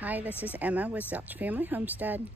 Hi, this is Emma with Zelch Family Homestead.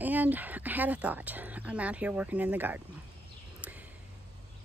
And I had a thought. I'm out here working in the garden.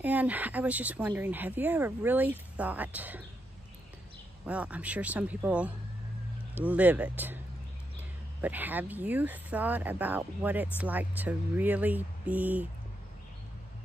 And I was just wondering, have you ever really thought, well, I'm sure some people live it, but have you thought about what it's like to really be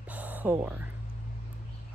poor?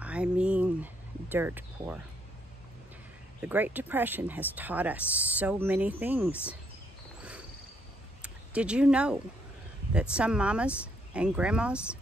I mean, dirt poor. The Great Depression has taught us so many things. Did you know that some mamas and grandmas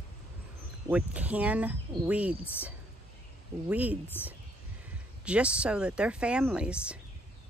would can weeds, weeds, just so that their families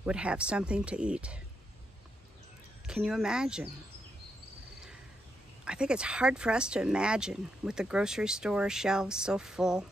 would have something to eat? Can you imagine? I think it's hard for us to imagine with the grocery store shelves so full,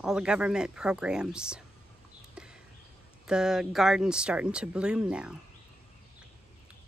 all the government programs, the garden's starting to bloom now.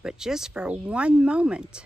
But just for one moment,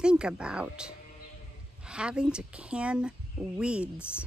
think about having to can weeds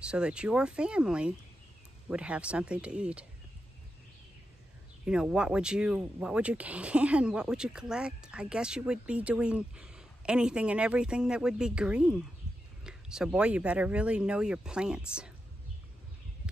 so that your family would have something to eat. You know, what would you what would you can? What would you collect? I guess you would be doing anything and everything that would be green. So boy, you better really know your plants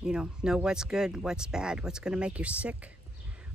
you know, know what's good, what's bad, what's going to make you sick,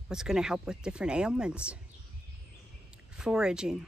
what's going to help with different ailments. Foraging.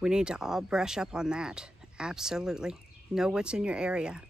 We need to all brush up on that. Absolutely. Know what's in your area.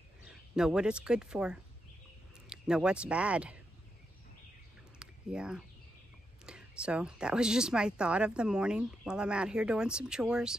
Know what it's good for. Know what's bad. Yeah. So that was just my thought of the morning while I'm out here doing some chores.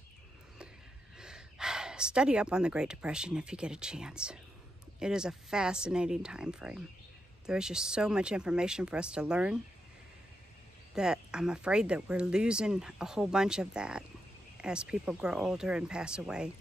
Study up on the Great Depression if you get a chance. It is a fascinating time frame. There is just so much information for us to learn that I'm afraid that we're losing a whole bunch of that as people grow older and pass away.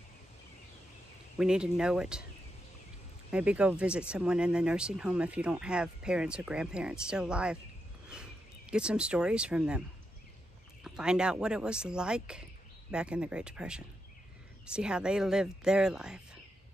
We need to know it. Maybe go visit someone in the nursing home if you don't have parents or grandparents still alive. Get some stories from them. Find out what it was like back in the Great Depression. See how they lived their life.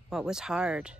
What was hard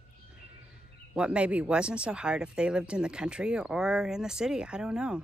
what maybe wasn't so hard if they lived in the country or in the city. I don't know.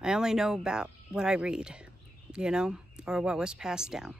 I only know about what I read, you know, or what was passed down.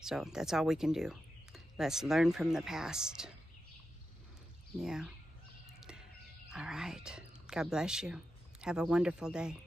So that's all we can do. Let's learn from the past. Yeah. All right. God bless you. Have a wonderful day.